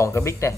còn cái bít này,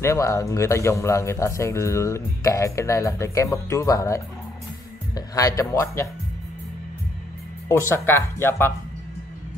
nếu mà người ta dùng là người ta sẽ kẹ cái này là để kém bắp chuối vào đấy. 200W nha Osaka, Japan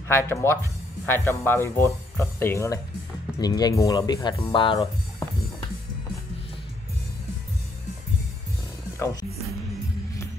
200W 230V rất tiện đó này. Nhìn dây nguồn là biết 230 rồi.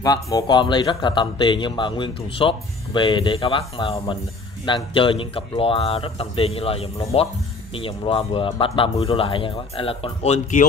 Vâng một con ly rất là tầm tiền nhưng mà nguyên thùng shop về để các bác mà mình đang chơi những cặp loa rất tầm tiền như là dòng loa bot như dòng loa vừa bắt 30 đô lại nha các bác. Đây là con Onkyo.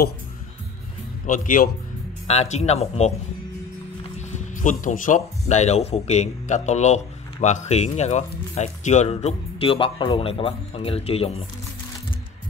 Onkyo A9511 full thùng shop, đầy đủ phụ kiện catalog và khiển nha các bác. Đấy, chưa rút chưa bóc luôn này các bác. Có nghĩa là chưa dùng này.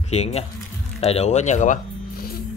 Khiển nha. Đầy đủ hết nha các bác.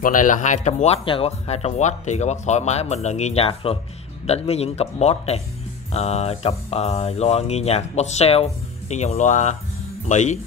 Con này là 200W nha các bác. 200W thì các bác thoải mái mình là nghi nhạc rồi đánh với những cặp bot này. À, cặp à, loa nghi nhạc bot cell những dòng loa Mỹ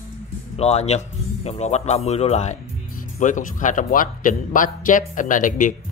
loa Nhật dòng loa bắt 30 đô lại. Với công suất 200W chỉnh bát chép em này đặc biệt.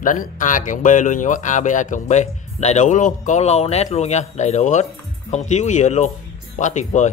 Đánh A cộng B luôn nha các bác A B A cộng B. Đầy đủ luôn có low net luôn nha đầy đủ hết. Không thiếu gì hết luôn quá tuyệt vời.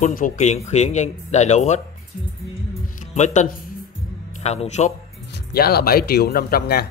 Full phụ kiện khiển danh đầy đủ hết. Mới tin, hàng thùng shop giá là 7 triệu 500 ngàn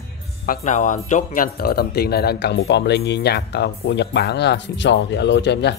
bác nào chốt nhanh. Ở tầm tiền này đang cần một con lên nghi nhạc à, của Nhật Bản à, xịn sò thì alo cho em nha.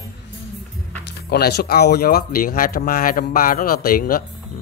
Con này xuất Âu nha bác, điện 220 230 rất là tiện nữa. Ừ.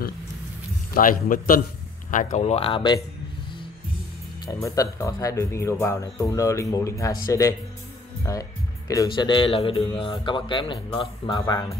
Ừ. Đây, mới tinh hai cầu loa AB đây, mới tinh có thấy đường tiền đồ vào này, tuner liên 1 liên 2 CD Đấy. cái đường CD là cái đường à, các bác kém này, nó màu vàng này.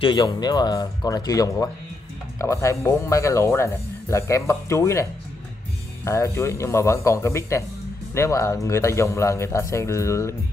Chưa dùng, nếu mà con này chưa dùng các bác. Các bác thấy bốn mấy cái lỗ này nè là kém bắp chuối này. Đấy, chuối. Nhưng mà vẫn còn cái bít này. Nếu mà người ta dùng là người ta sẽ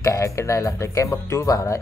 kẹ cái này là để kém bắp chuối vào đấy.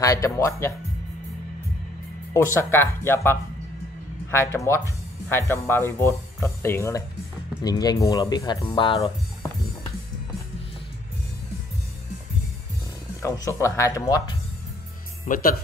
200W nha. Osaka Japan. 200W 230V rất tiện đó này. Nhìn dây nguồn là biết 230 rồi. Công suất là 200W mới tinh.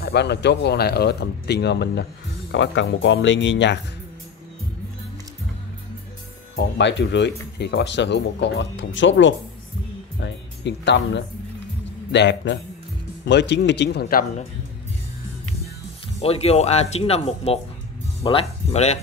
Đấy, bác nào chốt con này ở tầm tiền mình các bác cần một con lê nghi nhạc. Khoảng 7 triệu rưỡi thì các bác sở hữu một con thùng xốp luôn. Đấy, yên tâm nữa. Đẹp nữa. Mới 99 phần trăm nữa. Onkyo A9511 Black màu đen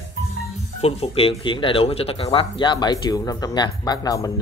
full phụ kiện khiển đầy đủ cho tất cả các bác. Giá 7 triệu 500 ngàn. Bác nào mình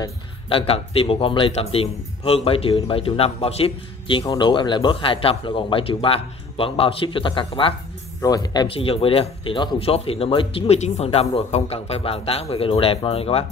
đang cần tìm một con lê tầm tiền hơn 7 triệu 7 triệu 5 bao ship. Chuyện không đủ em lại bớt 200 là còn 7 triệu 3 vẫn bao ship cho tất cả các bác. Rồi, em xin dừng video. Thì nó thùng shop thì nó mới 99 phần trăm rồi, không cần phải bàn tán về cái độ đẹp đâu các bác.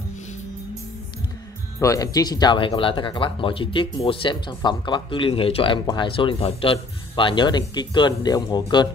Rồi, em Chiến xin chào và hẹn gặp lại tất cả các bác. Mọi chi tiết mua xem sản phẩm các bác cứ liên hệ cho em qua hai số điện thoại trên. Và nhớ đăng ký kênh để ủng hộ kênh.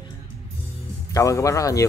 Cảm ơn các bác rất là nhiều.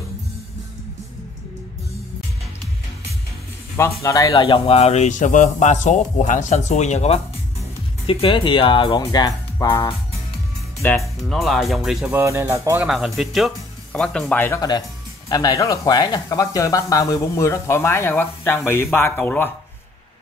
Vâng là đây là dòng à, receiver ba số của hãng Sansui nha các bác. Thiết kế thì à, gọn gàng và đẹp, nó là dòng receiver nên là có cái màn hình phía trước. Các bác trưng bày rất là đẹp. Em này rất là khỏe nha. Các bác chơi bắt 30 40 rất thoải mái nha các bác. Trang bị ba cầu loa.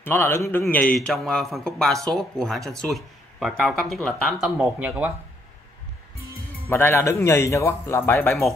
Nó là đứng đứng nhì trong ờ, phân khúc ba số của hãng Sansui. Và cao cấp nhất là 881 nha các bác. Và đây là đứng nhì nha các bác, là 771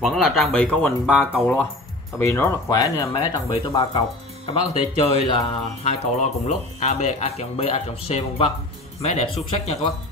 vẫn là trang bị có hình ba cầu loa. Tại vì nó rất là khỏe nên máy trang bị tới ba cầu. Các bác có thể chơi là hai cầu loa cùng lúc AB A cộng B, A cộng C, vân vân. Máy đẹp xuất sắc nha các bác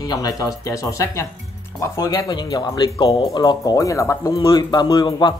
những dòng này cho chạy sò sắc nha. Các bác phối ghép với những dòng âm ly cổ, lo cổ như là bắt 40 30 vân vân.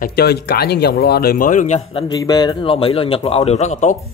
Để chơi cả những dòng loa đời mới luôn nha. Đánh RB đánh lo Mỹ lo Nhật lo Âu đều rất là tốt.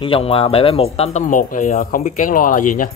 Những dòng à, 771 881 thì à, không biết kén loa là gì nha.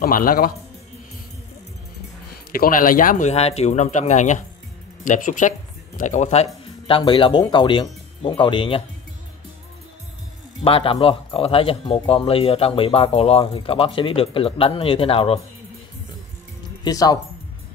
Nó mạnh lắm các bác. Thì con này là giá 12 triệu 500 ngàn nha. Đẹp xuất sắc đây các bác thấy. Trang bị là bốn cầu điện, bốn cầu điện nha ba trạm lo các bác thấy chưa? Một con ly trang bị ba cầu lo thì các bác sẽ biết được cái lực đánh nó như thế nào rồi. Phía sau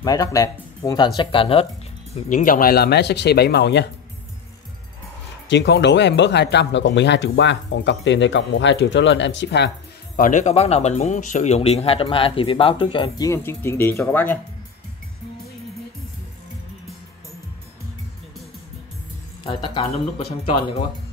máy rất đẹp vuông thành sắc cạnh hết. Những dòng này là máy sexy 7 màu nha. Chuyện con đủ em bớt 200 là còn 12 triệu 3 còn cọc tiền thì cọc 1 2 triệu trở lên em ship hàng và nếu các bác nào mình muốn sử dụng điện 220 thì phải báo trước cho em chiến em chiến chuyển điện cho các bác nha. Đây, tất cả nấm nút và sang tròn nha các bác.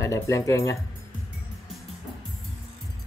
Đây, đẹp len keng nha.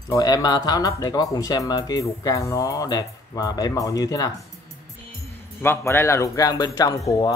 Rồi em à, tháo nắp để các bác cùng xem à, cái ruột gan nó đẹp và bảy màu như thế nào. Vâng và đây là ruột gan bên trong của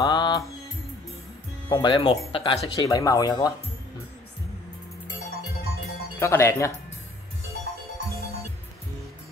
con 71 tất cả sexy bảy màu nha các bác. Ừ. Rất là đẹp nha.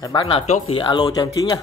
Để bác nào chốt thì alo cho em Chí nha.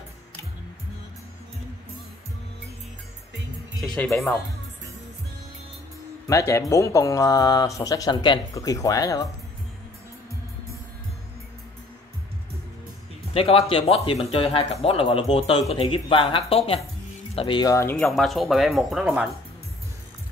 Sexy bảy màu má trẻ bốn con uh, sò sắc xanh ken cực kỳ khỏe nha các nếu các bác chơi bot thì mình chơi hai cặp bot là gọi là vô tư có thể gip vang hát tốt nha. Tại vì uh, những dòng ba số bài một rất là mạnh.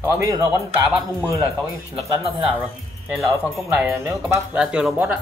Các bác biết được nó đánh cả bát 40 là có cái lực đánh nó thế nào rồi. Nên là ở phân khúc này nếu các bác đã chơi robot á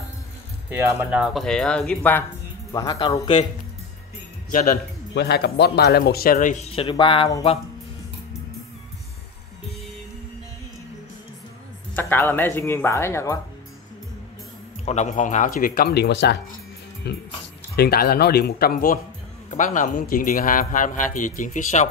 thì uh, mình uh, có thể uh, gip vang và hát karaoke. Gia đình với hai cặp bot 3 lên một series series 3 vân vân. Tất cả là máy riêng nguyên bản nha các bác. Hoạt động hoàn hảo chỉ việc cắm điện và xài hiện tại là nó điện 100V các bác nào muốn chuyển điện 222 thì chuyển phía sau.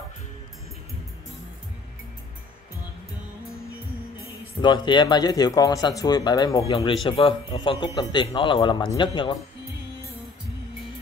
Rồi thì em giới thiệu con Sansui 771 dòng receiver ở phân khúc tầm tiền. Nó là gọi là mạnh nhất nha các bác.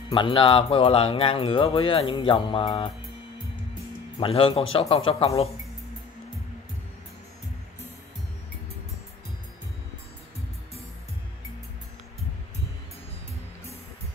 Mạnh uh, gọi là ngang ngửa với à, những dòng mà mạnh hơn con 6060 luôn.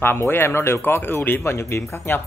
Và mỗi em nó đều có cái ưu điểm và nhược điểm khác nhau.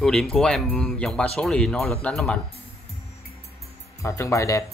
Ưu điểm của em dòng ba số thì nó lực đánh nó mạnh. Và trưng bày đẹp.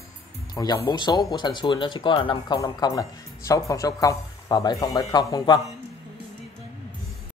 Còn dòng bốn số của Samsung nó sẽ có là 5050 này 6060 và 7070 vân vân.